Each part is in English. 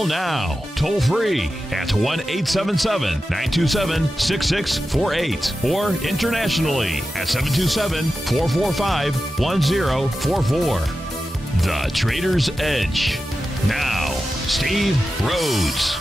Call now, toll free at 1 877 927 6648 or internationally at 727 445 1044. The Trader's Edge. Now, Steve Rhodes.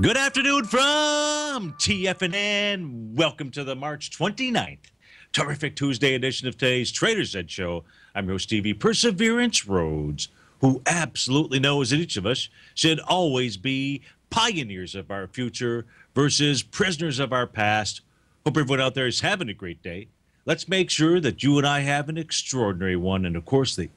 Good afternoon from TFNN. Welcome to the March 29th, terrific Tuesday edition of today's Trader's Edge Show. I'm your host, Stevie Perseverance Rhodes, who absolutely knows that each of us should always be pioneers of our future versus prisoners of our past. Hope everyone out there is having a great day. Let's make sure that you and I have an extraordinary one. And of course, the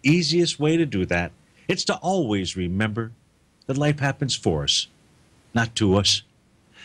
easiest way to do that is to always remember that life happens for us not to us.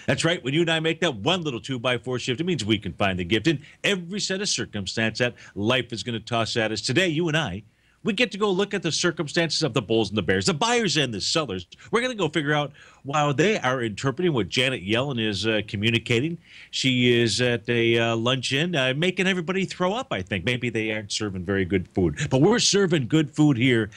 That's right. When you and I make that one little two by four shift, it means we can find the gift in every set of circumstance that life is going to toss at us. Today, you and I, we get to go look at the circumstances of the bulls and the bears, the buyers and the sellers. We're going to go figure out how they are interpreting what Janet Yellen is uh, communicating. She is at a uh, luncheon uh, making everybody throw up, I think. Maybe they aren't serving very good food. But we're serving good food here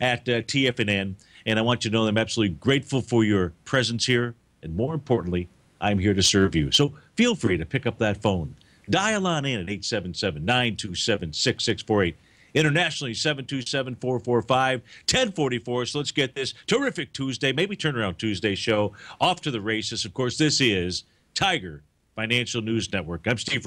at uh, TFNN. And I want you to know I'm absolutely grateful for your presence here. And more importantly, I'm here to serve you. So feel free to pick up that phone. Dial on in at 877 927 6648. Internationally, 727 445 1044. So let's get this terrific Tuesday, maybe turnaround Tuesday show off to the races. Of course, this is Tiger Financial News Network. I'm Steve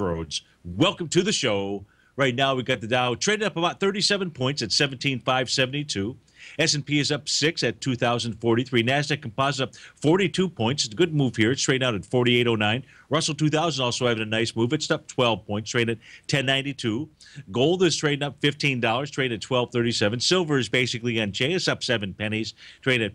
Rhodes. Welcome to the show. Right now, we've got the Dow traded up about 37 points at 17,572. S&P is up six at 2,043. Nasdaq Composite up 42 points. It's a good move here. It's trading out at 48.09. Russell 2000 also having a nice move. It's up 12 points, trading at 10.92. Gold is trading up $15, trading at 12.37. Silver is basically unchanged. Up seven pennies, trading at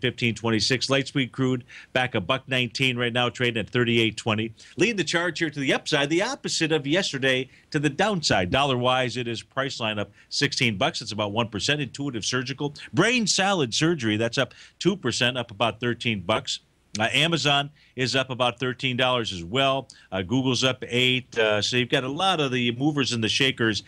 15.26. Light sweet crude back a buck 19 right now, trading at 38.20. Leading the charge here to the upside, the opposite of yesterday to the downside. Dollar wise, it is Priceline up 16 bucks. It's about 1%. Intuitive Surgical. Brain salad surgery, that's up 2%, up about 13 bucks. Uh, Amazon is up about $13 as well. Uh, Google's up 8 uh, So you've got a lot of the movers and the shakers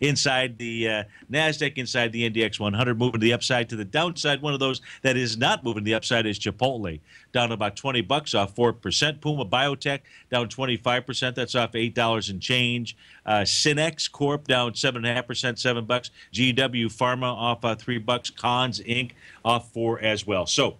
inside the uh, NASDAQ, inside the NDX 100, moving to the upside. To the downside, one of those that is not moving to the upside is Chipotle, down about 20 bucks off 4%. Puma Biotech down 25%. That's off $8 and change. Uh, Cinex Corp down 7.5%, 7 bucks. GW Pharma off uh, 3 bucks. Cons Inc. off 4 as well. So,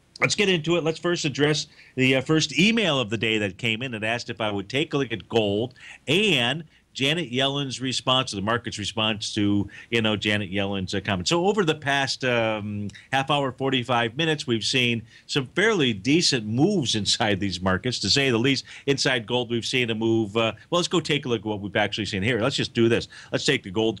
Let's get into it. Let's first address the uh, first email of the day that came in and asked if I would take a look at gold and Janet Yellen's response, the market's response to you know Janet Yellen's uh, comment. So over the past um, half hour, 45 minutes, we've seen some fairly decent moves inside these markets, to say the least. Inside gold, we've seen a move. Uh, well, let's go take a look at what we've actually seen here. Let's just do this. Let's take the gold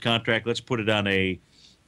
contract. Let's put it on a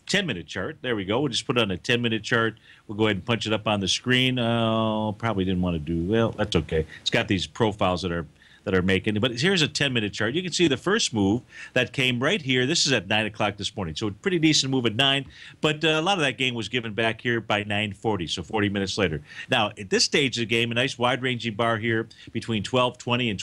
10 minute chart. There we go. We'll just put it on a 10 minute chart. We'll go ahead and punch it up on the screen. Oh, probably didn't want to do well. That's okay. It's got these profiles that are that are making. But here's a 10 minute chart. You can see the first move that came right here. This is at 9 o'clock this morning. So a pretty decent move at 9. But uh, a lot of that gain was given back here by 9.40, so 40 minutes later. Now, at this stage of the game, a nice wide ranging bar here between 12.20 and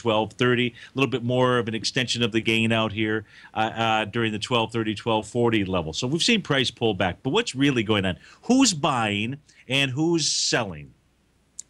12.30. A little bit more of an extension of the gain out here uh, uh, during the 12.30, 12.40 level. So we've seen price pull back. But what's really going on? Who's buying and who's selling?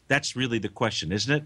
That's really the question, isn't it?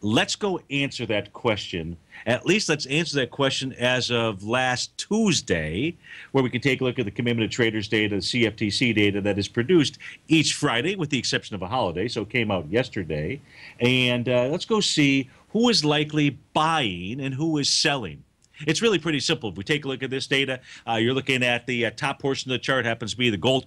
Let's go answer that question. At least let's answer that question as of last Tuesday, where we can take a look at the commitment of traders data, the CFTC data that is produced each Friday, with the exception of a holiday. So it came out yesterday. And uh, let's go see who is likely buying and who is selling. It's really pretty simple. If we take a look at this data, uh, you're looking at the uh, top portion of the chart happens to be the gold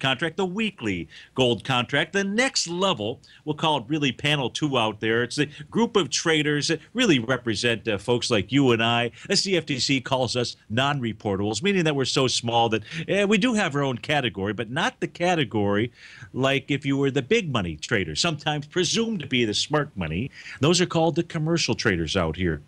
contract, the weekly gold contract. The next level, we'll call it really panel two out there. It's the group of traders that really represent uh, folks like you and I. The CFTC calls us non-reportables, meaning that we're so small that eh, we do have our own category, but not the category like if you were the big money trader, sometimes presumed to be the smart money. Those are called the commercial traders out here.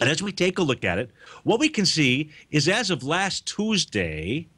And as we take a look at it, what we can see is as of last Tuesday,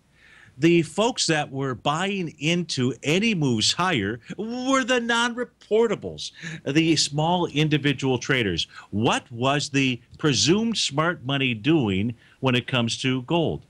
the folks that were buying into any moves higher were the non reportables, the small individual traders. What was the presumed smart money doing when it comes to gold?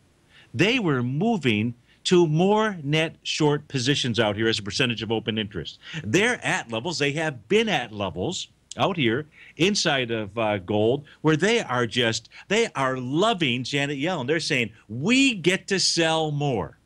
They were moving to more net short positions out here as a percentage of open interest. They're at levels, they have been at levels out here inside of uh, gold where they are just they are loving janet yellen. They're saying we get to sell more.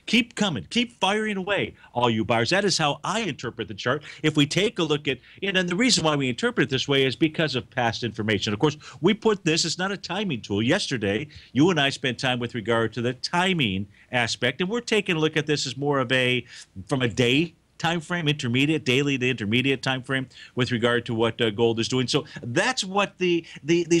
Keep coming. Keep firing away all you buyers. That is how i interpret the chart. If we take a look at and the reason why we interpret it this way is because of past information. Of course we put this it's not a timing tool. Yesterday you and i spent time with regard to the timing aspect and we're taking a look at this as more of a from a day time frame, intermediate, daily to intermediate time frame with regard to what uh, gold is doing. So that's what the, the the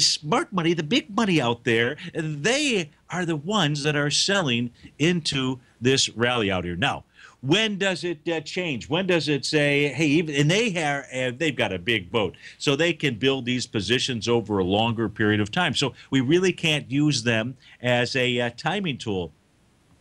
smart money, the big money out there, they are the ones that are selling into this rally out here. Now, when does it uh, change? When does it say, hey, even, and they have, uh, they've got a big boat, so they can build these positions over a longer period of time. So we really can't use them as a uh, timing tool.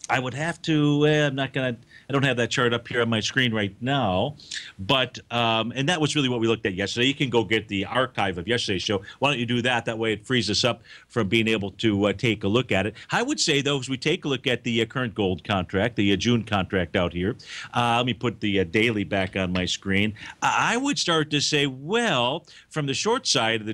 I would have to, eh, I'm not going to I don't have that chart up here on my screen right now, but um, and that was really what we looked at yesterday. You can go get the archive of yesterday's show. Why don't you do that? That way, it frees us up from being able to uh, take a look at it. I would say though, as we take a look at the uh, current gold contract, the uh, June contract out here, uh, let me put the uh, daily back on my screen. I would start to say, well, from the short side of the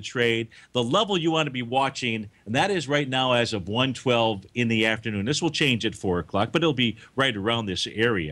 trade, the level you want to be watching, and that is right now as of 112 in the afternoon. This will change at four o'clock, but it'll be right around this area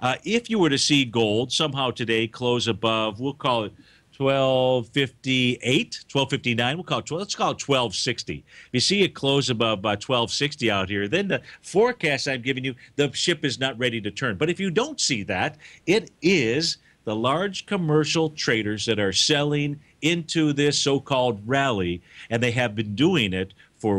Uh, if you were to see gold somehow today close above, we'll call it 1258, 1259. We'll call it 12, let's call it 1260. If you see it close above uh, 1260 out here, then the forecast I'm giving you, the ship is not ready to turn. But if you don't see that, it is the large commercial traders that are selling into this so called rally, and they have been doing it for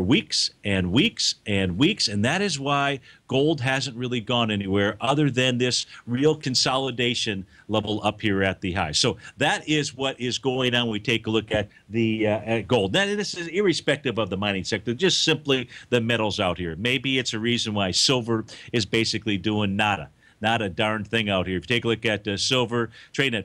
weeks and weeks and weeks. And that is why gold hasn't really gone anywhere other than this real consolidation level up here at the high. So that is what is going on we take a look at the uh, at gold. Now, this is irrespective of the mining sector, just simply the metals out here. Maybe it's a reason why silver is basically doing nada not a darn thing out here. If you take a look at uh, silver trading at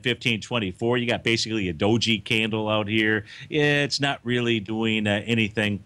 1524, you got basically a doji candle out here. It's not really doing uh, anything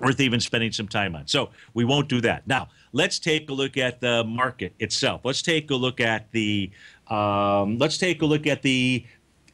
worth even spending some time on. So we won't do that. Now, let's take a look at the market itself. Let's take a look at the um, let's take a look at the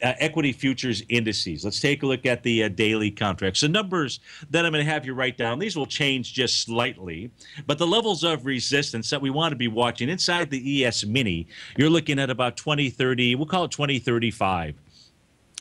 uh, equity futures indices. Let's take a look at the uh, daily contracts. The numbers that I'm going to have you write down, these will change just slightly, but the levels of resistance that we want to be watching inside the ES Mini, you're looking at about 2030, we'll call it 2035.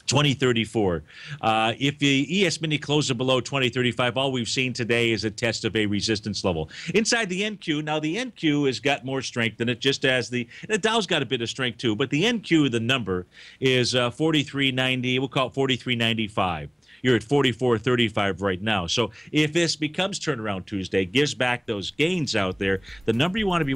2034. Uh, if the ES Mini closes below 2035, all we've seen today is a test of a resistance level. Inside the NQ, now the NQ has got more strength than it, just as the, the Dow's got a bit of strength too, but the NQ, the number, is uh, 4390, we'll call it 4395. You're at 44.35 right now. So if this becomes turnaround Tuesday, gives back those gains out there, the number you want to be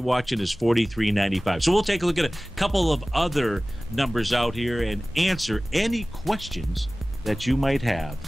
watching is 43.95. So we'll take a look at a couple of other numbers out here and answer any questions that you might have.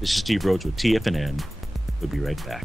This is Steve Rhodes with TFNN. We'll be right back.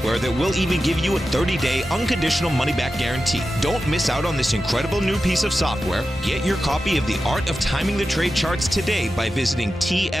software that will even give you a 30 day unconditional money back guarantee. Don't miss out on this incredible new piece of software. Get your copy of The Art of Timing the Trade Charts today by visiting TFNN.com.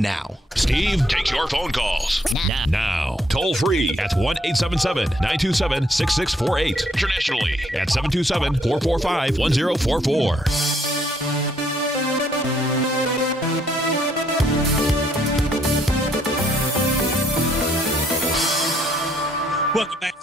now. Steve takes your phone calls now. now. Toll free at 1 877 927 6648. Internationally at 727 445 1044.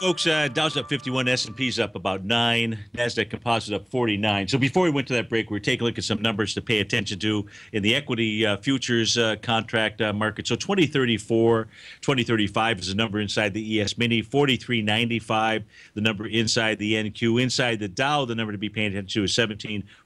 Folks. Uh, Dow's up 51, S&P's up about 9, NASDAQ Composite up 49. So before we went to that break, we are taking a look at some numbers to pay attention to in the equity uh, futures uh, contract uh, market. So 2034, 2035 is the number inside the ES Mini, 4395, the number inside the NQ. Inside the Dow, the number to be paying attention to is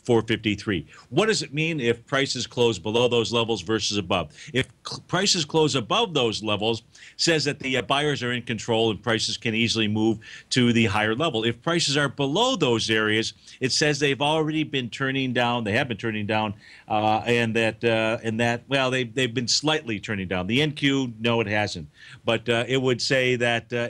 17453. What does it mean if prices close below those levels versus above? If prices close above those levels, says that the uh, buyers are in control and prices can easily move to the higher level. If prices are below those areas, it says they've already been turning down. They have been turning down, uh, and that uh, and that well, they they've been slightly turning down. The NQ, no, it hasn't. But uh, it would say that uh,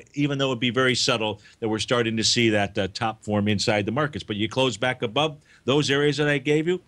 even though it would be very subtle, that we're starting to see that uh, top form inside the markets. But you close back above those areas that I gave you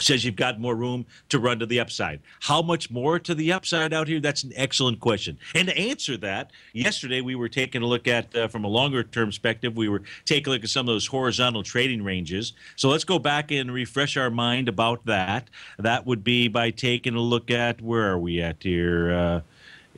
says you've got more room to run to the upside. How much more to the upside out here? That's an excellent question. And to answer that, yesterday we were taking a look at, uh, from a longer term perspective, we were taking a look at some of those horizontal trading ranges. So let's go back and refresh our mind about that. That would be by taking a look at, where are we at here? Uh,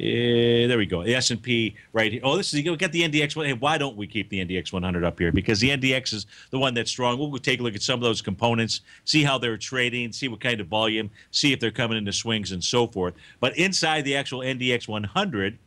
uh, there we go. The S&P right here. Oh, this is you get the NDX. Hey, why don't we keep the NDX 100 up here? Because the NDX is the one that's strong. We'll take a look at some of those components, see how they're trading, see what kind of volume, see if they're coming into swings and so forth. But inside the actual NDX 100,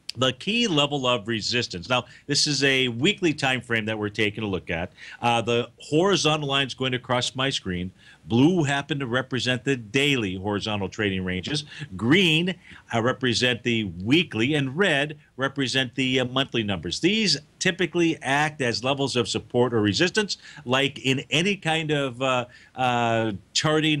the key level of resistance. Now, this is a weekly time frame that we're taking a look at. Uh, the horizontal line is going across my screen. Blue happen to represent the daily horizontal trading ranges. Green uh, represent the weekly, and red represent the uh, monthly numbers. These typically act as levels of support or resistance, like in any kind of uh, uh, charting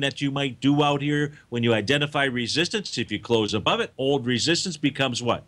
that you might do out here. When you identify resistance, if you close above it, old resistance becomes what?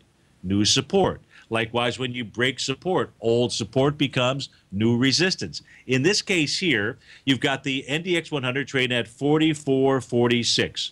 New support. Likewise, when you break support, old support becomes new resistance. In this case here, you've got the NDX 100 trading at 44.46.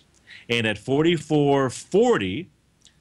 And at 44.40,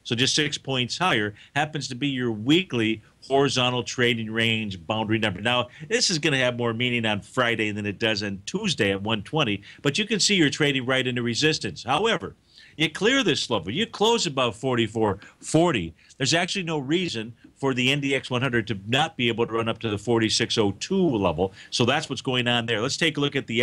so just six points higher, happens to be your weekly horizontal trading range boundary number. Now, this is going to have more meaning on Friday than it does on Tuesday at 120, but you can see you're trading right into resistance. However, you clear this level, you close above 44.40. There's actually no reason for the NDX 100 to not be able to run up to the 4602 level. So that's what's going on there. Let's take a look at the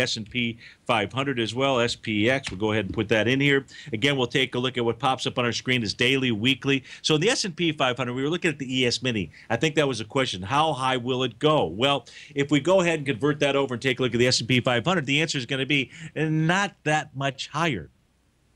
S&P 500 as well, SPX. We'll go ahead and put that in here. Again, we'll take a look at what pops up on our screen is daily, weekly. So in the S&P 500, we were looking at the ES Mini. I think that was a question. How high will it go? Well, if we go ahead and convert that over and take a look at the S&P 500, the answer is going to be not that much higher.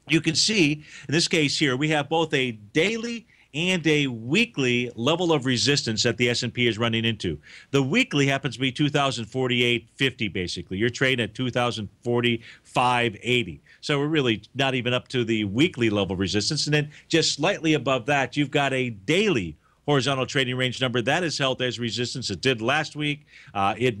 You can see in this case here, we have both a daily and a weekly level of resistance that the S&P is running into. The weekly happens to be 2048.50 basically. You're trading at 2045.80. So we're really not even up to the weekly level resistance and then just slightly above that you've got a daily horizontal trading range number. That is held as resistance. It did last week. Uh, it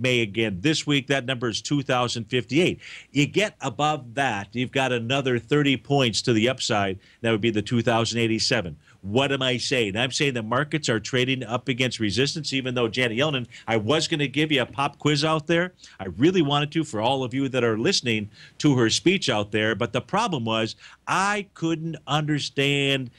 may again this week. That number is 2,058. You get above that, you've got another 30 points to the upside. That would be the 2,087. What am I saying? I'm saying the markets are trading up against resistance, even though Janet Yellen, I was going to give you a pop quiz out there. I really wanted to for all of you that are listening to her speech out there. But the problem was I couldn't understand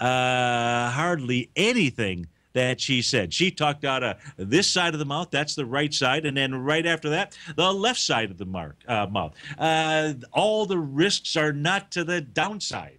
uh, hardly anything that she said. She talked out of this side of the mouth, that's the right side, and then right after that, the left side of the mark, uh, mouth. Uh, all the risks are not to the downside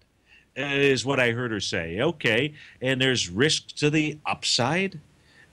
is what I heard her say. Okay, and there's risk to the upside.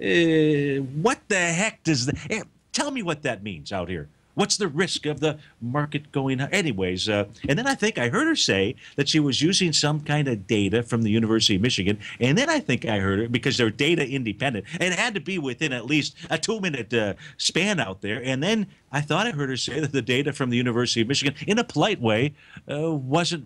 Uh, what the heck does that? Eh, tell me what that means out here. What's the risk of the market going? Anyways, uh, and then I think I heard her say that she was using some kind of data from the University of Michigan, and then I think I heard her because they're data independent, and it had to be within at least a two-minute uh, span out there. And then I thought I heard her say that the data from the University of Michigan, in a polite way, uh, wasn't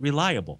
reliable.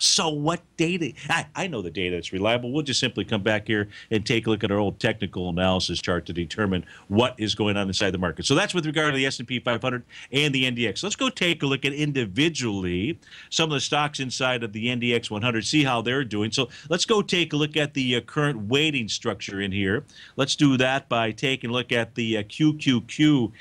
So what data? I, I know the data is reliable. We'll just simply come back here and take a look at our old technical analysis chart to determine what is going on inside the market. So that's with regard to the S&P 500 and the NDX. Let's go take a look at individually some of the stocks inside of the NDX 100, see how they're doing. So let's go take a look at the uh, current weighting structure in here. Let's do that by taking a look at the uh, QQQ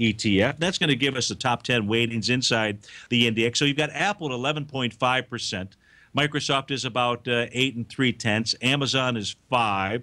ETF. That's going to give us the top 10 weightings inside the NDX. So you've got Apple at 11.5 percent. Microsoft is about uh, eight and three tenths. Amazon is five.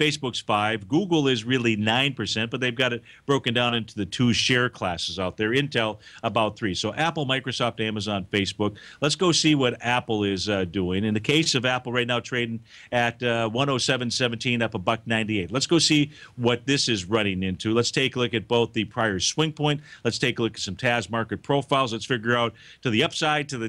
Facebook's five. Google is really nine percent, but they've got it broken down into the two share classes out there. Intel about three. So Apple, Microsoft, Amazon, Facebook. Let's go see what Apple is uh, doing. In the case of Apple, right now trading at uh, 107.17, up a buck 98. Let's go see what this is running into. Let's take a look at both the prior swing point. Let's take a look at some TAS market profiles. Let's figure out to the upside, to the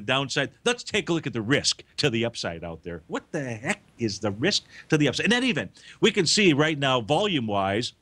downside. Let's take a look at the risk to the upside out there. What the heck is the risk to the upside? In any event, we can see right now, volume wise,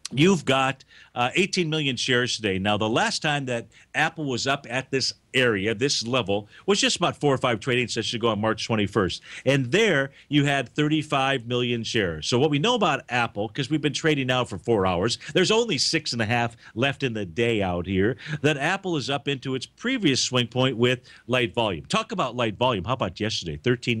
you've got uh, 18 million shares today. Now, the last time that Apple was up at this area, this level, was just about four or five trading sessions ago on March 21st. And there you had 35 million shares. So, what we know about Apple, because we've been trading now for four hours, there's only six and a half left in the day out here, that Apple is up into its previous swing point with light volume. Talk about light volume. How about yesterday? 13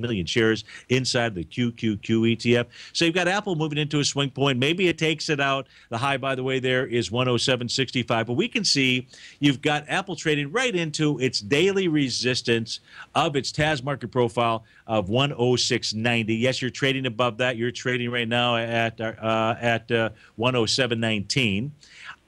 million shares inside the QQQ ETF. So, you've got Apple moving into a swing point. Maybe it takes it out. The high, by the way, there is 107.65. But we can see you've got Apple trading right into its daily resistance of its TAS market profile of 106.90. Yes, you're trading above that. You're trading right now at uh, at uh, 107.19.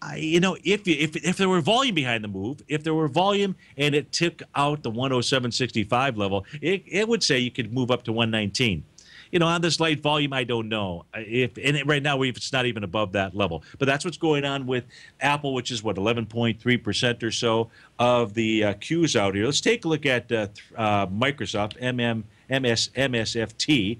I, you know, if, if if there were volume behind the move, if there were volume and it took out the 107.65 level, it, it would say you could move up to 119 you know, on this light volume, I don't know if and right now it's not even above that level. But that's what's going on with Apple, which is what 11.3 percent or so of the uh, Qs out here. Let's take a look at uh, uh, Microsoft, MM. MS, MSFT,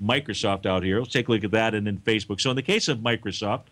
Microsoft out here. Let's take a look at that and then Facebook. So, in the case of Microsoft,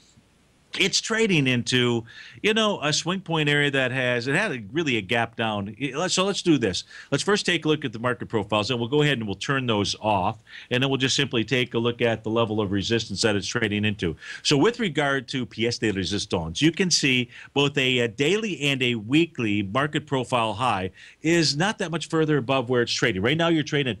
it's trading into you know a swing point area that has it had a, really a gap down. So let's do this. Let's first take a look at the market profiles and we'll go ahead and we'll turn those off and then we'll just simply take a look at the level of resistance that it's trading into. So with regard to pièce de résistance you can see both a, a daily and a weekly market profile high is not that much further above where it's trading. Right now you're trading at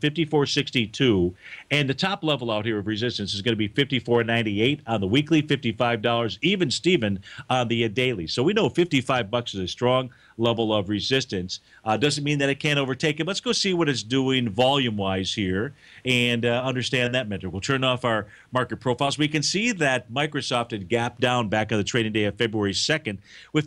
54.62 and the top level out here of resistance is going to be 54.98 on the weekly $55 even even Steven on the daily. So we know 55 bucks is a strong level of resistance. Uh, doesn't mean that it can't overtake it. Let's go see what it's doing volume wise here and uh, understand that metric. We'll turn off our market profiles. We can see that Microsoft had gapped down back on the trading day of February 2nd with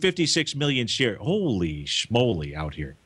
56 million shares. Holy schmoly out here.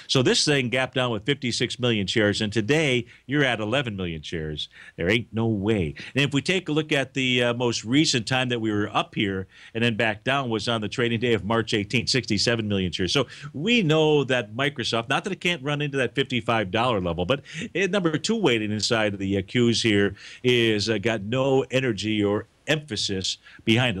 So this thing gapped down with 56 million shares, and today you're at 11 million shares. There ain't no way. And if we take a look at the uh, most recent time that we were up here and then back down was on the trading day of March 18, 67 million shares. So we know that Microsoft, not that it can't run into that $55 level, but it, number two weighting inside of the uh, Qs here is uh, got no energy or emphasis behind it.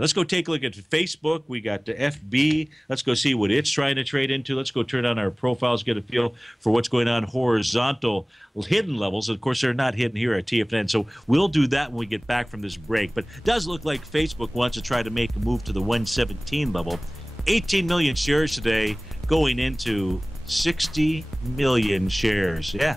Let's go take a look at Facebook. We got the FB. Let's go see what it's trying to trade into. Let's go turn on our profiles, get a feel for what's going on horizontal hidden levels. Of course, they're not hidden here at TFN. So we'll do that when we get back from this break. But it does look like Facebook wants to try to make a move to the 117 level. 18 million shares today going into 60 million shares. Yeah,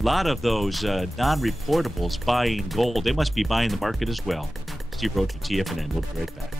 a lot of those uh, non-reportables buying gold. They must be buying the market as well. Steve Rhodes with TFNN. We'll be right back.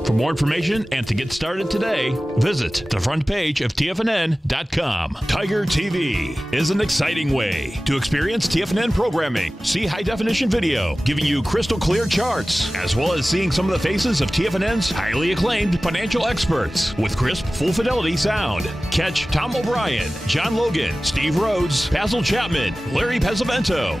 For more information and to get started today, visit the front page of TFNN.com. Tiger TV is an exciting way to experience TFNN programming. See high definition video giving you crystal clear charts, as well as seeing some of the faces of TFNN's highly acclaimed financial experts with crisp, full fidelity sound. Catch Tom O'Brien, John Logan, Steve Rhodes, Basil Chapman, Larry Pesavento,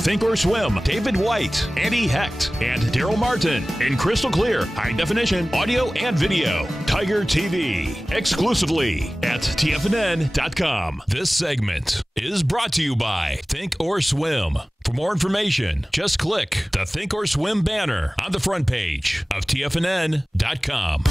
Think or Swim, David White, Andy Hecht, and Daryl Martin in crystal clear, high definition audio audio and video. Tiger TV, exclusively at TFNN.com. This segment is brought to you by Think or Swim. For more information, just click the Think or Swim banner on the front page of TFNN.com.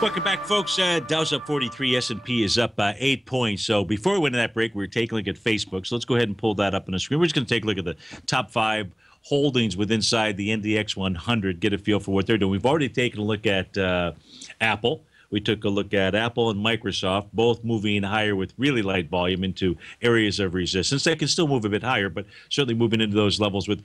Welcome back, folks. Uh, Dow's up 43. S&P is up uh, eight points. So before we went to that break, we were taking a look at Facebook. So let's go ahead and pull that up on the screen. We're just going to take a look at the top five holdings with inside the NDX 100, get a feel for what they're doing. We've already taken a look at uh, Apple. We took a look at Apple and Microsoft, both moving higher with really light volume into areas of resistance. They can still move a bit higher, but certainly moving into those levels with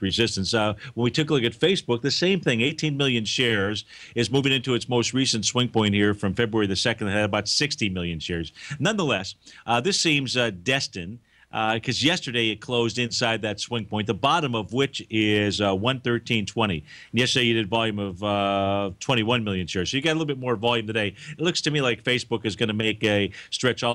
resistance. Uh, when we took a look at Facebook, the same thing 18 million shares is moving into its most recent swing point here from February the 2nd, that had about 60 million shares. Nonetheless, uh, this seems uh, destined because uh, yesterday it closed inside that swing point, the bottom of which is uh, 113.20. And yesterday you did volume of uh, 21 million shares. So you got a little bit more volume today. It looks to me like Facebook is going to make a stretch all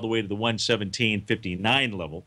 the way to the 117.59 level.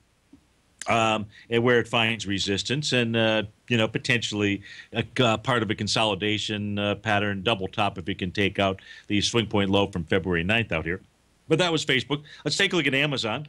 Um, and where it finds resistance, and uh, you know potentially a, uh, part of a consolidation uh, pattern, double top if it can take out the swing point low from February 9th out here. But that was Facebook. Let's take a look at Amazon.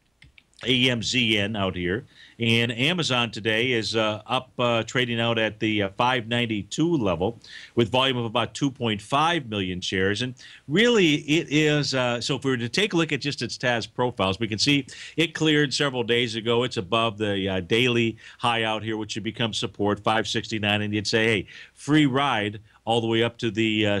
AMZN out here. And Amazon today is uh, up uh, trading out at the uh, 592 level with volume of about 2.5 million shares. And really, it is uh, so if we were to take a look at just its TAS profiles, we can see it cleared several days ago. It's above the uh, daily high out here, which should become support 569. And you'd say, hey, free ride all the way up to the uh,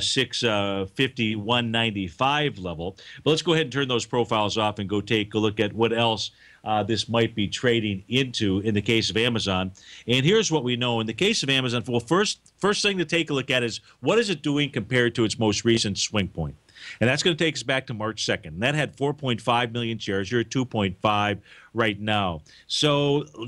650 uh, 195 level. But let's go ahead and turn those profiles off and go take a look at what else uh, this might be trading into in the case of Amazon. And here's what we know in the case of Amazon. Well, first first thing to take a look at is what is it doing compared to its most recent swing point. And that's going to take us back to March 2nd. That had 4.5 million shares. You're at 2.5 right now. So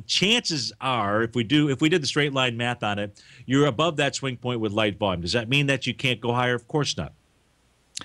chances are, if we do, if we did the straight line math on it, you're above that swing point with light volume. Does that mean that you can't go higher? Of course not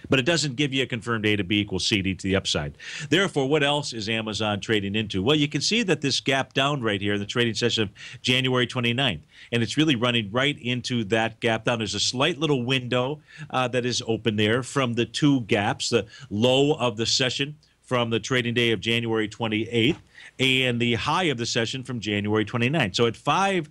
but it doesn't give you a confirmed A to B equals CD to the upside. Therefore, what else is Amazon trading into? Well, you can see that this gap down right here in the trading session of January 29th, and it's really running right into that gap down. There's a slight little window uh, that is open there from the two gaps, the low of the session from the trading day of January 28th and the high of the session from January 29th. So at 5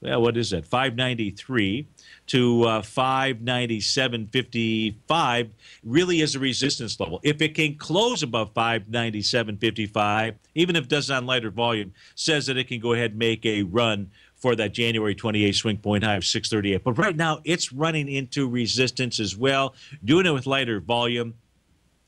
well, what is that? 593 to uh, 597.55 really is a resistance level. If it can close above 597.55, even if it does on lighter volume, says that it can go ahead and make a run for that January 28 swing point high of 638. But right now, it's running into resistance as well, doing it with lighter volume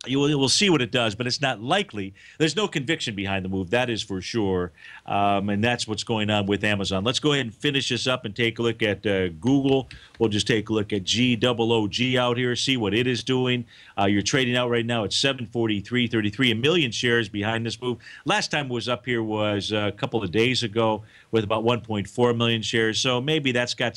you will, will see what it does, but it's not likely. There's no conviction behind the move, that is for sure. Um, and that's what's going on with Amazon. Let's go ahead and finish this up and take a look at uh, Google. We'll just take a look at GOOG out here, see what it is doing. Uh, you're trading out right now at 743.33, a million shares behind this move. Last time it was up here was a couple of days ago with about 1.4 million shares. So maybe that's got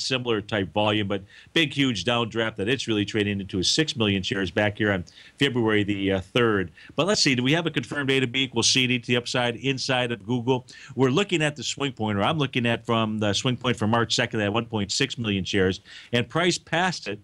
similar type volume, but big, huge downdraft that it's really trading into is 6 million shares back here on February the uh, 3rd. But let's see, do we have a confirmed A to B equals CD to the upside inside of Google? We're looking at the swing point, or I'm looking at from the swing point for March 2nd at 1.6 million shares, and price passed it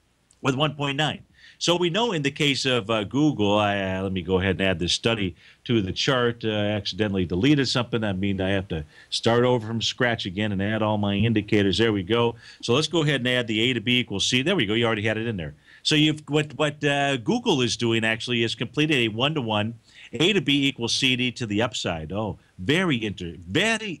with 1.9. So we know in the case of uh, Google, I, uh, let me go ahead and add this study to the chart. Uh, I accidentally deleted something. That means I have to start over from scratch again and add all my indicators. There we go. So let's go ahead and add the A to B equals C. There we go. You already had it in there. So you've what what uh, Google is doing actually is completed a one to one a to B equals CD to the upside. Oh, very inter- very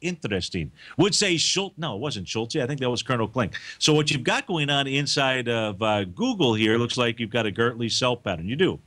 interesting. Would say Schultz. No, it wasn't Schultz. I think that was Colonel Klink. So what you've got going on inside of uh, Google here looks like you've got a Gartley sell pattern. You do.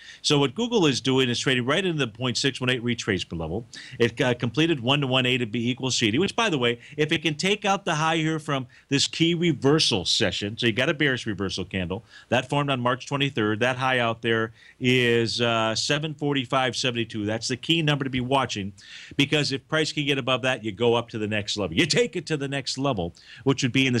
So what Google is doing is trading right into the 0.618 retracement level. It uh, completed one-to-one A to B equals CD, which, by the way, if it can take out the high here from this key reversal session, so you got a bearish reversal candle that formed on March 23rd. That high out there is uh, 745.72. That's the key number to be watching because if price can get above that, you go up to the next level. You take it to the next level, which would be in the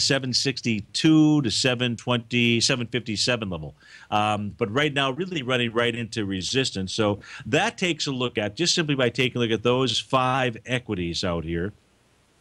762 to 720, 757 level. Um, but right now, really running right into into resistance. So that takes a look at just simply by taking a look at those five equities out here.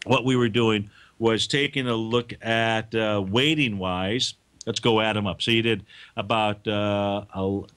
What we were doing was taking a look at uh, weighting wise. Let's go add them up. So you did about uh,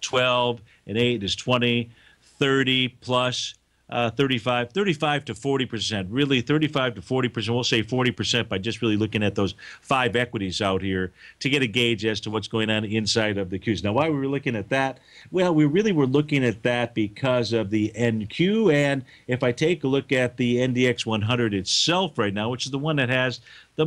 12 and 8 is 20, 30 plus uh, 35, 35 to 40 percent. Really, 35 to 40 percent. We'll say 40 percent by just really looking at those five equities out here to get a gauge as to what's going on inside of the Qs. Now, why were we looking at that? Well, we really were looking at that because of the NQ, and if I take a look at the NDX 100 itself right now, which is the one that has the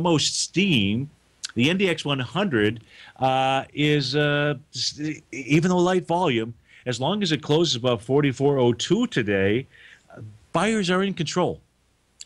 most steam. The NDX 100 uh, is, uh, even though light volume, as long as it closes above 44.02 today, buyers are in control.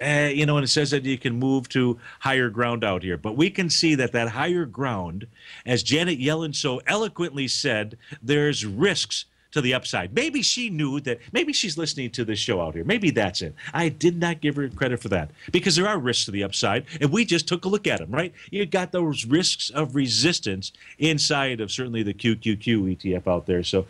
Uh, you know, and it says that you can move to higher ground out here. But we can see that that higher ground, as Janet Yellen so eloquently said, there's risks to the upside. Maybe she knew that, maybe she's listening to this show out here. Maybe that's it. I did not give her credit for that because there are risks to the upside, and we just took a look at them, right? You got those risks of resistance inside of certainly the QQQ ETF out there. So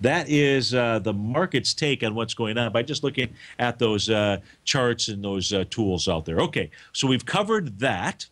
that is uh, the market's take on what's going on by just looking at those uh, charts and those uh, tools out there. Okay, so we've covered that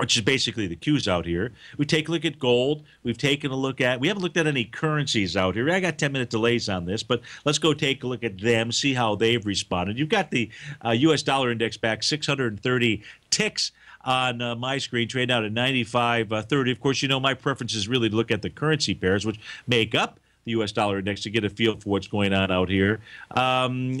which is basically the cues out here. We take a look at gold. We've taken a look at, we haven't looked at any currencies out here. I got 10 minute delays on this, but let's go take a look at them, see how they've responded. You've got the uh, US dollar index back 630 ticks on uh, my screen, trading out at 95.30. Uh, of course, you know my preference is really to look at the currency pairs, which make up the U.S. dollar index to get a feel for what's going on out here. Um,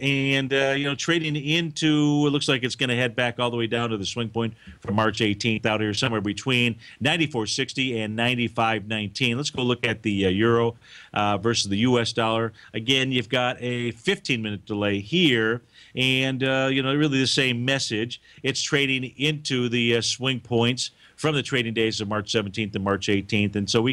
and uh, you know, trading into it looks like it's going to head back all the way down to the swing point for March 18th out here, somewhere between 94.60 and 95.19. Let's go look at the uh, euro uh, versus the U.S. dollar. Again, you've got a 15-minute delay here and uh, you know really the same message. It's trading into the uh, swing points from the trading days of March 17th and March 18th. And so we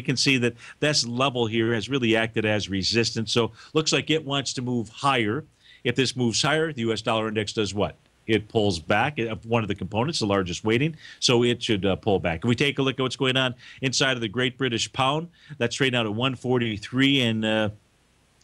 can see that this level here has really acted as resistance. So looks like it wants to move higher. If this moves higher, the U.S. dollar index does what? It pulls back. One of the components, the largest weighting, so it should uh, pull back. If we take a look at what's going on inside of the Great British Pound, that's trading out at 143 and. Uh,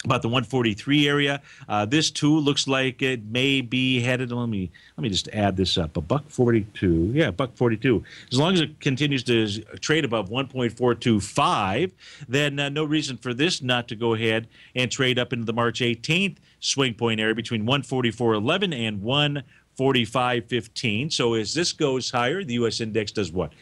about the 143 area. Uh, this too looks like it may be headed. Let me let me just add this up. A buck 42. Yeah, buck 42. As long as it continues to trade above 1.425, then uh, no reason for this not to go ahead and trade up into the March 18th swing point area between 144.11 and 1. 45.15. So as this goes higher, the U.S. index does what?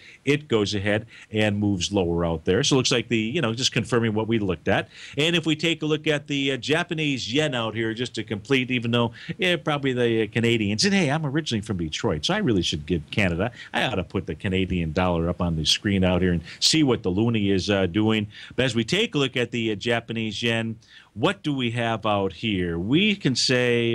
It goes ahead and moves lower out there. So it looks like the, you know, just confirming what we looked at. And if we take a look at the uh, Japanese yen out here, just to complete, even though, yeah, probably the uh, Canadians. And hey, I'm originally from Detroit, so I really should give Canada. I ought to put the Canadian dollar up on the screen out here and see what the loonie is uh, doing. But as we take a look at the uh, Japanese yen, what do we have out here? We can say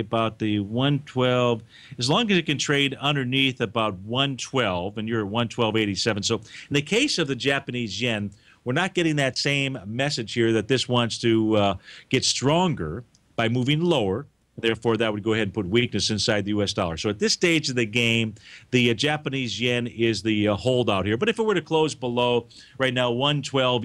about the 112, as long as it can trade underneath about 112, and you're at 112.87. So in the case of the Japanese yen, we're not getting that same message here that this wants to uh, get stronger by moving lower. Therefore, that would go ahead and put weakness inside the U.S. dollar. So at this stage of the game, the uh, Japanese yen is the uh, holdout here. But if it were to close below right now 112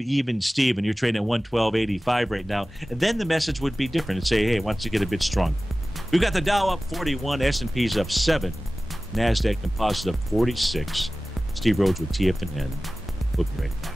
even Steven, you're trading at 112.85 right now, then the message would be different and say, hey, wants to get a bit strong. We've got the Dow up 41, S&P's up 7, NASDAQ Composite up 46. Steve Rhodes with TFNN. We'll be right back.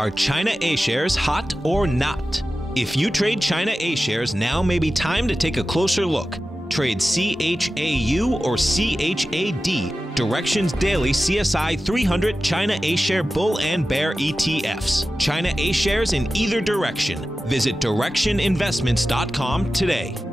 Are China A shares hot or not? If you trade China A shares, now may be time to take a closer look. Trade CHAU or CHAD, Directions Daily CSI 300 China A share bull and bear ETFs. China A shares in either direction. Visit direxioninvestments.com today.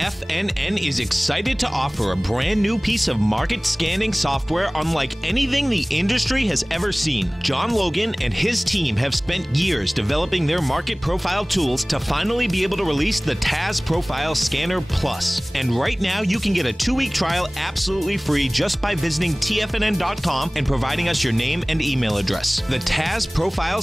TFNN is excited to offer a brand new piece of market scanning software unlike anything the industry has ever seen. John Logan and his team have spent years developing their market profile tools to finally be able to release the TAS Profile Scanner Plus. And right now, you can get a two week trial absolutely free just by visiting TFNN.com and providing us your name and email address. The TAS Profile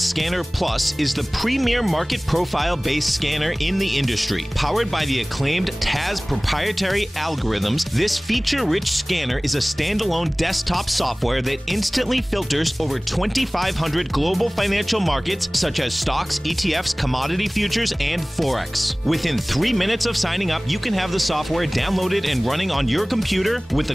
Scanner Plus is the premier market profile based scanner in the industry, powered by the acclaimed with TAS proprietary algorithms, this feature rich scanner is a standalone desktop software that instantly filters over 2,500 global financial markets such as stocks, ETFs, commodity futures, and Forex. Within three minutes of signing up, you can have the software downloaded and running on your computer with a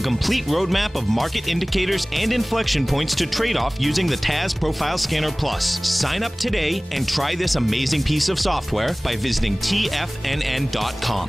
complete roadmap of market indicators and inflection points to trade off using the TAS Profile Scanner Plus. Sign up today and try this amazing piece of software by visiting TFNN.com.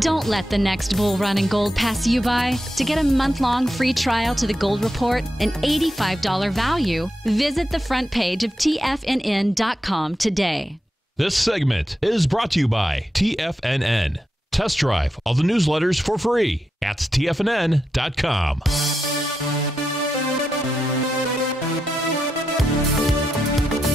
Don't let the next bull run in gold pass you by. To get a month long free trial to the Gold Report, an $85 value, visit the front page of TFNN.com today. This segment is brought to you by TFNN. Test drive all the newsletters for free at tfnn.com.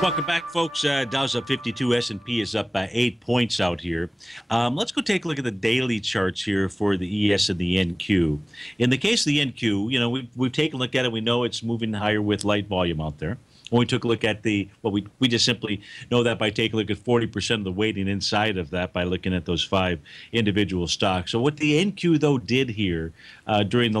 Welcome back, folks. Uh, Dow's up 52. S&P is up by eight points out here. Um, let's go take a look at the daily charts here for the ES and the NQ. In the case of the NQ, you know we've, we've taken a look at it. We know it's moving higher with light volume out there when we took a look at the well we, we just simply know that by taking a look at 40% of the weighting inside of that by looking at those five individual stocks. So what the nq though did here uh, during the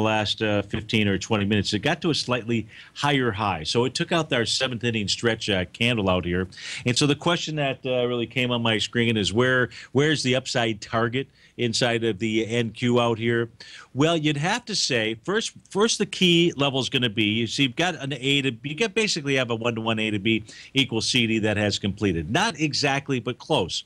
last uh, 15 or 20 minutes it got to a slightly higher high. So it took out our seventh inning stretch uh, candle out here. And so the question that uh, really came on my screen is where where's the upside target inside of the NQ out here? Well, you'd have to say first. First, the key level is going to be you see you've got an A to B. You get basically have a one to one A to B equals CD that has completed. Not exactly, but close.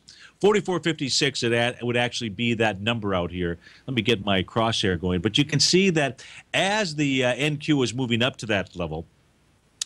4456 it would actually be that number out here. Let me get my crosshair going. But you can see that as the uh, NQ is moving up to that level,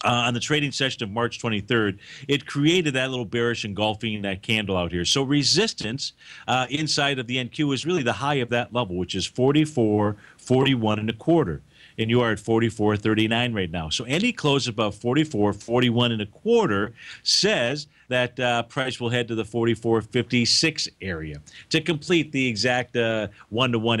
uh, on the trading session of March 23rd, it created that little bearish engulfing that candle out here. So resistance uh, inside of the NQ is really the high of that level, which is 44, 41 and a quarter and you are at 44.39 right now. So any close above 44, 41 and a quarter says that uh, price will head to the 44.56 area to complete the exact uh, one to one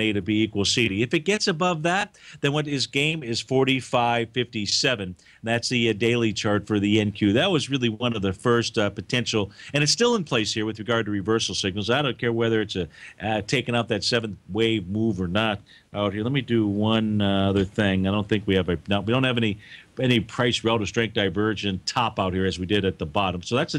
A to B equals CD. If it gets above that, then what is game is 45.57. That's the uh, daily chart for the NQ. That was really one of the first uh, potential, and it's still in place here with regard to reversal signals. I don't care whether it's a uh, taking out that seventh wave move or not out here. Let me do one uh, other thing. I don't think we have a no, we don't have any any price relative strength divergent top out here as we did at the bottom. So that's a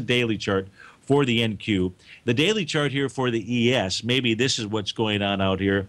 daily chart for the NQ. The daily chart here for the ES. Maybe this is what's going on out here.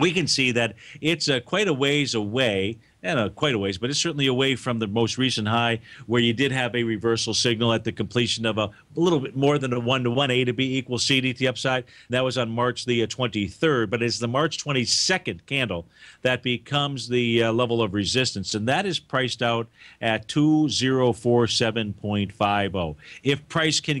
We can see that it's uh, quite a ways away and uh, quite a ways, but it's certainly away from the most recent high where you did have a reversal signal at the completion of a, a little bit more than a one to one A to B equals to the upside. That was on March the 23rd, uh, but it's the March 22nd candle that becomes the uh, level of resistance, and that is priced out at 2047.50. If price can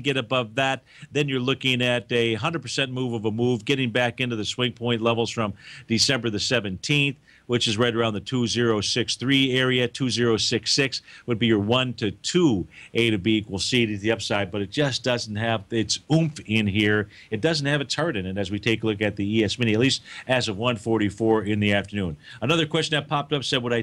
get above that, then you're looking at a 100% move of a move, getting back into the swing point levels from December the 17th which is right around the 2063 area. 2066 would be your 1 to 2 A to B equals C to the upside, but it just doesn't have its oomph in here. It doesn't have its heart in it as we take a look at the ES Mini, at least as of 144 in the afternoon. Another question that popped up said, Would I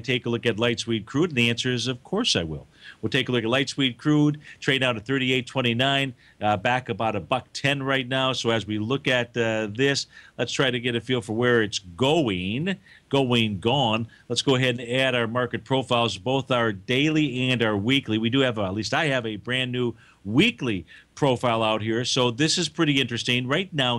take a look at light sweet crude? And the answer is, Of course I will. We'll take a look at light sweet crude, trade out at 38.29, uh, back about a buck 10 right now. So as we look at uh, this, let's try to get a feel for where it's going going gone. Let's go ahead and add our market profiles, both our daily and our weekly. We do have, a, at least I have a brand new weekly profile out here. So this is pretty interesting. Right now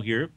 here,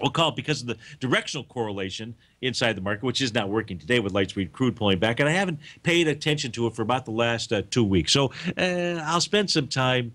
we'll call it because of the directional correlation inside the market, which is not working today with light sweet crude pulling back. And I haven't paid attention to it for about the last uh, two weeks. So uh, I'll spend some time.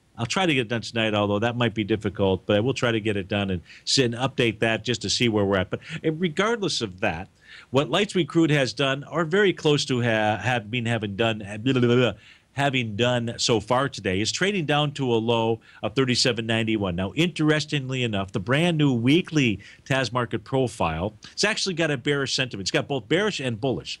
I'll try to get it done tonight, although that might be difficult, but I will try to get it done and, sit and update that just to see where we're at. But uh, regardless of that, what light sweet crude has done, or very close to ha- have been having done, blah, having done so far today is trading down to a low of 37.91. Now, interestingly enough, the brand new weekly TAS market profile, it's actually got a bearish sentiment. It's got both bearish and bullish.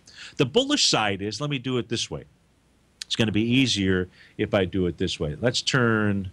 The bullish side is, let me do it this way. It's going to be easier if I do it this way. Let's turn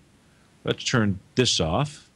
let's turn this off.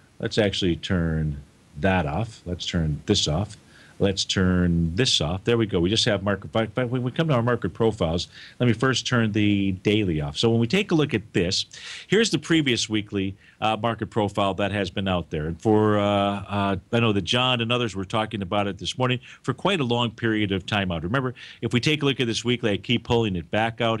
Let's actually turn that off. Let's turn this off. Let's turn this off. There we go. We just have market. But when we come to our market profiles, let me first turn the daily off. So when we take a look at this, here's the previous weekly uh, market profile that has been out there. And for, uh, uh, I know that John and others were talking about it this morning for quite a long period of time out. Remember, if we take a look at this weekly, I keep pulling it back out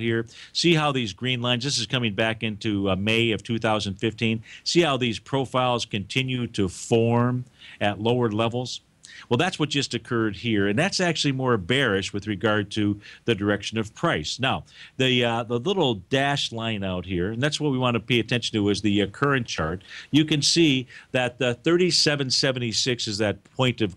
here. See how these green lines, this is coming back into uh, May of 2015. See how these profiles continue to form at lower levels. Well, that's what just occurred here, and that's actually more bearish with regard to the direction of price. Now, the uh, the little dash line out here, and that's what we want to pay attention to is the uh, current chart. You can see that the 3776 is that point of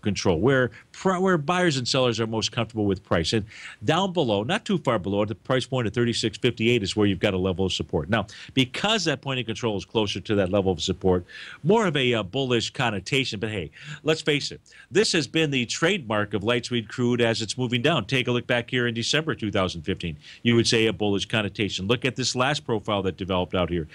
control where where buyers and sellers are most comfortable with price. And down below, not too far below, the price point of 36.58 is where you've got a level of support. Now, because that point of control is closer to that level of support, more of a uh, bullish connotation. But hey, let's face it, this has been the trademark of light sweet crude as it's moving down. Take a look back here in December 2015. You would say a bullish connotation. Look at this last profile that developed out here,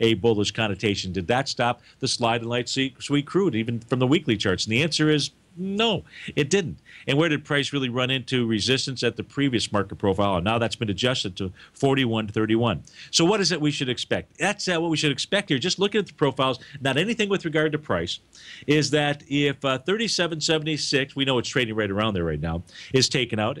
a bullish connotation. Did that stop the slide in light sweet crude, even from the weekly charts? And the answer is no, it didn't. And where did price really run into resistance at the previous market profile? And now that's been adjusted to 41 to 31. So what is it we should expect? That's uh, what we should expect here. Just looking at the profiles, not anything with regard to price, is that if uh, 37.76, we know it's trading right around there right now, is taken out,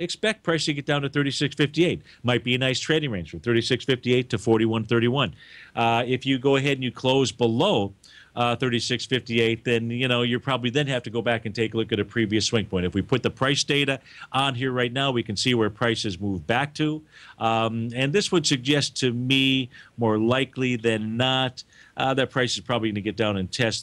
expect price to get down to 36.58. Might be a nice trading range from 36.58 to 41.31. Uh, if you go ahead and you close below uh, 36.58, then you know you probably then have to go back and take a look at a previous swing point. If we put the price data on here right now, we can see where prices move back to, um, and this would suggest to me more likely than not. Uh, that price is probably going to get down and test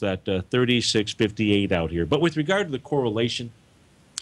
that uh, 36.58 out here. But with regard to the correlation,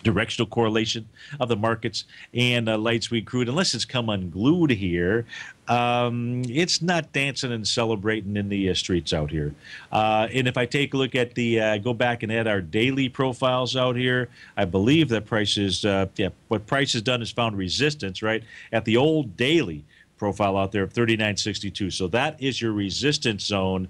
directional correlation of the markets and uh, light sweet crude, unless it's come unglued here, um, it's not dancing and celebrating in the uh, streets out here. Uh, and if I take a look at the, uh, go back and add our daily profiles out here, I believe that price is, uh, yeah, what price has done is found resistance, right, at the old daily profile out there of 39.62. So that is your resistance zone.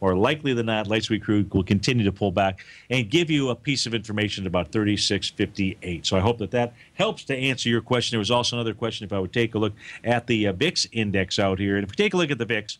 More likely than not, light sweet crude will continue to pull back and give you a piece of information about 36.58. So I hope that that helps to answer your question. There was also another question if I would take a look at the uh, VIX index out here. And if we take a look at the VIX,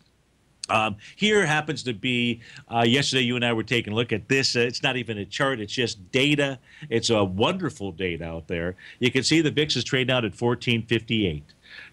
um, here happens to be uh, yesterday. You and I were taking a look at this. Uh, it's not even a chart; it's just data. It's a wonderful data out there. You can see the VIX is trading out at 1458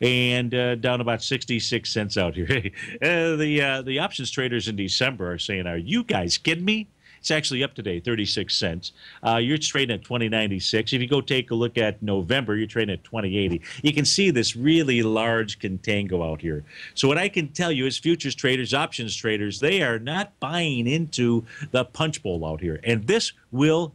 and uh, down about 66 cents out here. uh, the uh, the options traders in December are saying, "Are you guys kidding me?" It's actually up today, 36 cents. Uh, you're trading at 2096. If you go take a look at November, you're trading at 2080. You can see this really large contango out here. So what I can tell you is futures traders, options traders, they are not buying into the punch bowl out here. And this will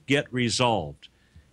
get resolved.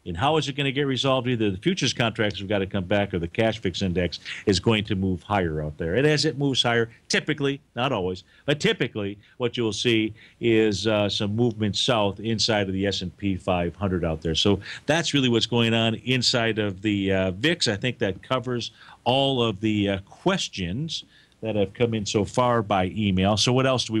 And how is it going to get resolved? Either the futures contracts have got to come back or the cash VIX index is going to move higher out there. And as it moves higher, typically, not always, but typically what you'll see is uh, some movement south inside of the S&P 500 out there. So that's really what's going on inside of the uh, VIX. I think that covers all of the uh, questions that have come in so far by email. So what else do we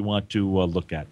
want to uh, look at?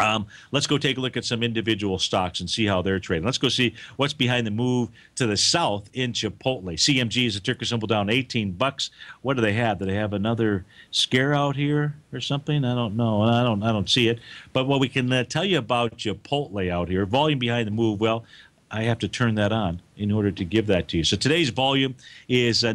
Um, let's go take a look at some individual stocks and see how they're trading. Let's go see what's behind the move to the south in Chipotle. CMG is a ticker symbol down 18 bucks. What do they have? Do they have another scare out here or something? I don't know. I don't. I don't see it. But what we can uh, tell you about Chipotle out here, volume behind the move. Well, I have to turn that on in order to give that to you. So today's volume is uh,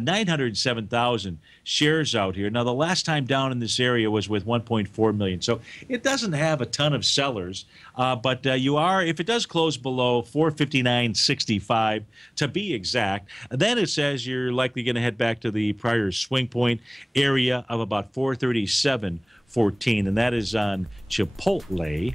907,000 shares out here. Now, the last time down in this area was with 1.4 million. So it doesn't have a ton of sellers, uh, but uh, you are, if it does close below 459.65 to be exact, then it says you're likely going to head back to the prior swing point area of about 437.14, and that is on Chipotle.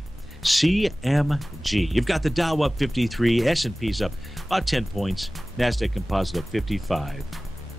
CMG. You've got the Dow up 53, S&P's up about 10 points, Nasdaq Composite up 55.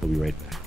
We'll be right back.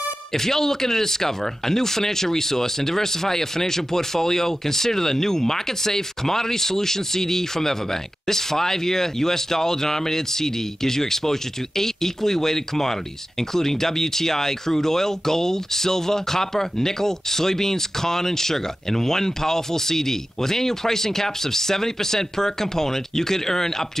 If you're looking to discover a new financial resource and diversify your financial portfolio, consider the new Market Safe Commodity Solution CD from Everbank. This five year US dollar denominated CD gives you exposure to eight equally weighted commodities, including WTI crude oil, gold, silver, copper, nickel, soybeans, corn, and sugar, in one powerful CD. With annual pricing caps of 70% per component, you could earn up to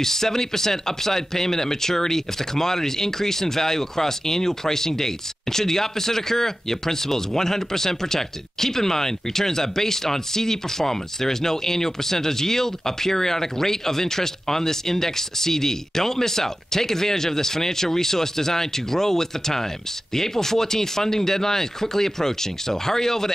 70% upside payment at maturity if the commodities increase in value across annual pricing dates. And should the opposite your principal is 100% protected. Keep in mind, returns are based on CD performance. There is no annual percentage yield or periodic rate of interest on this indexed CD. Don't miss out. Take advantage of this financial resource designed to grow with the times. The April 14th funding deadline is quickly approaching, so hurry over to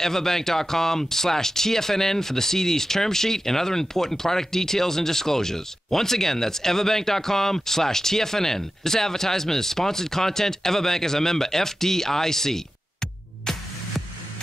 everbank.com slash TFNN for the CD's term sheet and other important product details and disclosures. Once again, that's everbank.com slash TFNN. This advertisement is sponsored content. Everbank is a member FDIC.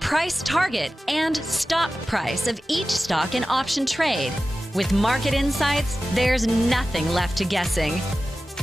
price target, and stop price of each stock and option trade. With market insights, there's nothing left to guessing.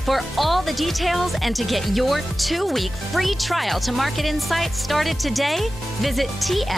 For all the details and to get your two week free trial to Market Insights started today, visit TFNN.com.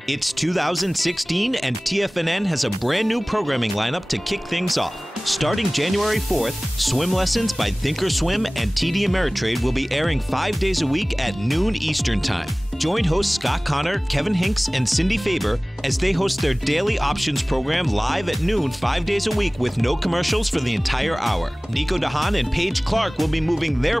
It's 2016, and TFNN has a brand new programming lineup to kick things off. Starting January 4th, swim lessons by Thinkorswim and TD Ameritrade will be airing five days a week at noon Eastern Time. Join hosts Scott Connor, Kevin Hincks, and Cindy Faber as they host their daily options program live at noon five days a week with no commercials for the entire hour. Nico DeHaan and Paige Clark will be moving their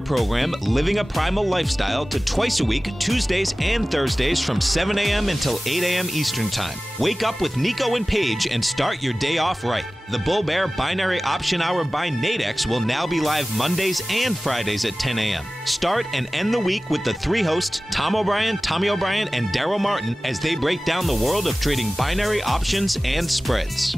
program, Living a Primal Lifestyle, to twice a week, Tuesdays and Thursdays from 7 a.m. until 8 a.m. Eastern Time. Wake up with Nico and Paige and start your day off right. The Bull Bear Binary Option Hour by Nadex will now be live Mondays and Fridays at 10 a.m. Start and end the week with the three hosts, Tom O'Brien, Tommy O'Brien, and Daryl Martin, as they break down the world of trading binary options and spreads.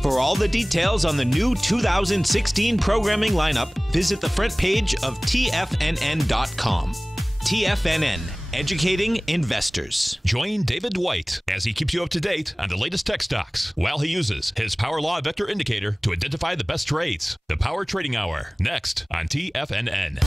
For all the details on the new 2016 programming lineup, visit the front page of TFNN.com. TFNN, educating investors. Join David White as he keeps you up to date on the latest tech stocks while he uses his Power Law Vector Indicator to identify the best trades. The Power Trading Hour, next on TFNN.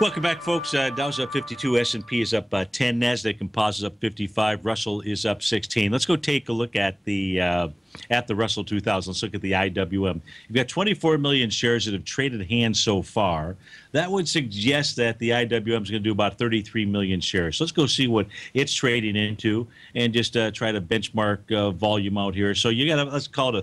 Welcome back, folks. Uh, Dow's up 52, S&P is up uh, 10, Nasdaq Composite up 55, Russell is up 16. Let's go take a look at the uh, at the Russell 2000. Let's look at the IWM. You've got 24 million shares that have traded hands so far. That would suggest that the IWM is going to do about 33 million shares. So let's go see what it's trading into and just uh, try to benchmark uh, volume out here. So you got to let's call it a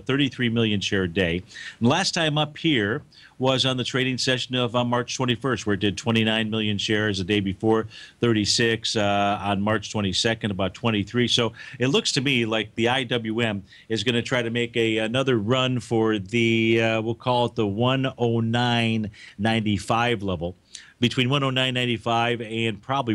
33 million share day. And last time up here was on the trading session of uh, March 21st, where it did 29 million shares. The day before, 36. Uh, on March 22nd, about 23. So it looks to me like the IWM is going to try to make a another run for the uh, we'll call it the 109.95 level. between 109.95 and probably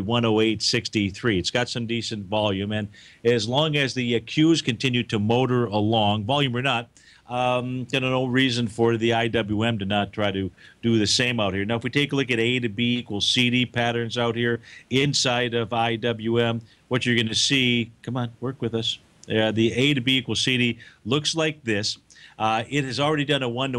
108.63. It's got some decent volume, and as long as the uh, Qs continue to motor along, volume or not, um, you know, no reason for the IWM to not try to do the same out here. Now, if we take a look at A to B equals CD patterns out here inside of IWM, what you're going to see, come on, work with us. Uh, the A to B equals CD looks like this. Uh, it has already done a 1 to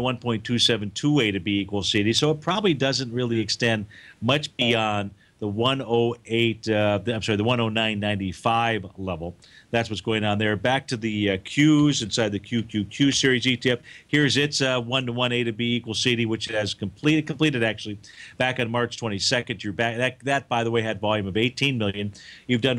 1.272 A to B equals CD, so it probably doesn't really extend much beyond the 108, uh, I'm sorry, the 109.95 level. That's what's going on there. Back to the uh, Qs inside the QQQ series ETF. Here's its uh, one to one A to B equals CD, which has completed completed actually back on March 22nd. You're back. That that by the way had volume of 18 million. You've done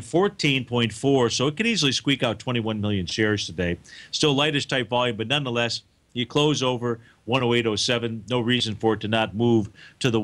14.4, so it could easily squeak out 21 million shares today. Still lightish type volume, but nonetheless, you close over 108.07. No reason for it to not move to the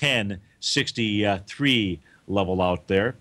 110.63 level out there.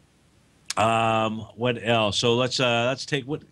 Um, what else? So let's uh, let's take what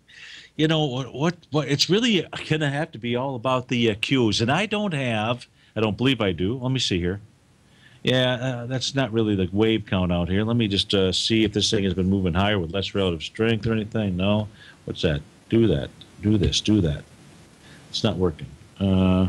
you know what what, what it's really gonna have to be all about the uh, Qs, and I don't have. I don't believe I do. Let me see here. Yeah, uh, that's not really the wave count out here. Let me just uh, see if this thing has been moving higher with less relative strength or anything. No. What's that? Do that. Do this. Do that. It's not working. Uh,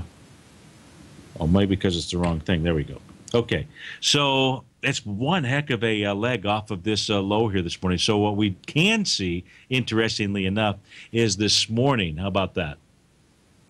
oh, maybe because it's the wrong thing. There we go. Okay. So it's one heck of a uh, leg off of this uh, low here this morning. So what we can see, interestingly enough, is this morning. How about that?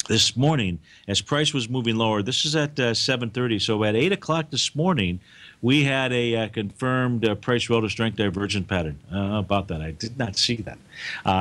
This morning, as price was moving lower, this is at uh, 7:30. So at 8 o'clock this morning, we had a uh, confirmed uh, price relative strength divergent pattern. Uh, about that, I did not see that.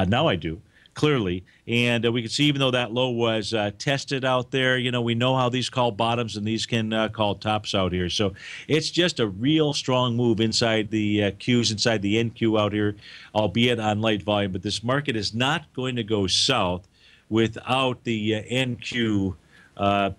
now I do clearly. And uh, we can see, even though that low was uh, tested out there, you know, we know how these call bottoms and these can uh, call tops out here. So it's just a real strong move inside the uh, Qs, inside the NQ out here, albeit on light volume. But this market is not going to go south without the uh, NQ uh,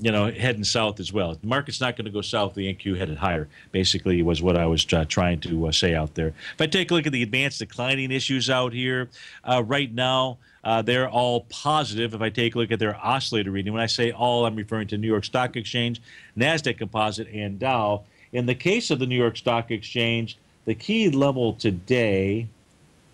you know, heading south as well. The market's not going to go south. The NQ headed higher. Basically, was what I was uh, trying to uh, say out there. If I take a look at the advanced declining issues out here, uh, right now uh, they're all positive. If I take a look at their oscillator reading, when I say all, I'm referring to New York Stock Exchange, Nasdaq Composite, and Dow. In the case of the New York Stock Exchange, the key level today,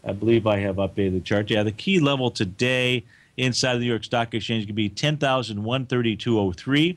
I believe I have updated the chart. Yeah, the key level today Inside the New York Stock Exchange to be 10,132.03.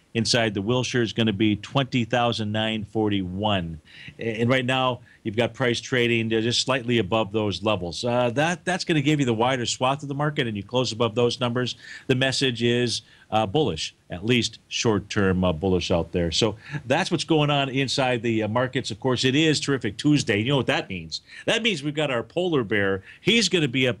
Inside the Wilshire is going to be 20,941. And right now, you've got price trading just slightly above those levels. Uh, that That's going to give you the wider swath of the market, and you close above those numbers. The message is uh, bullish, at least short term uh, bullish out there. So that's what's going on inside the uh, markets. Of course, it is terrific Tuesday. You know what that means? That means we've got our polar bear. He's going to be up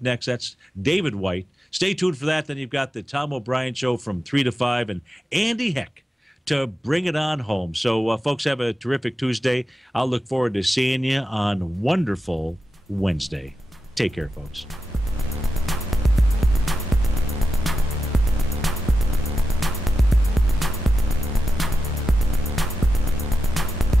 next. That's David White. Stay tuned for that. Then you've got the Tom O'Brien Show from 3 to 5 and Andy Heck to bring it on home. So, uh, folks, have a terrific Tuesday. I'll look forward to seeing you on wonderful Wednesday. Take care, folks.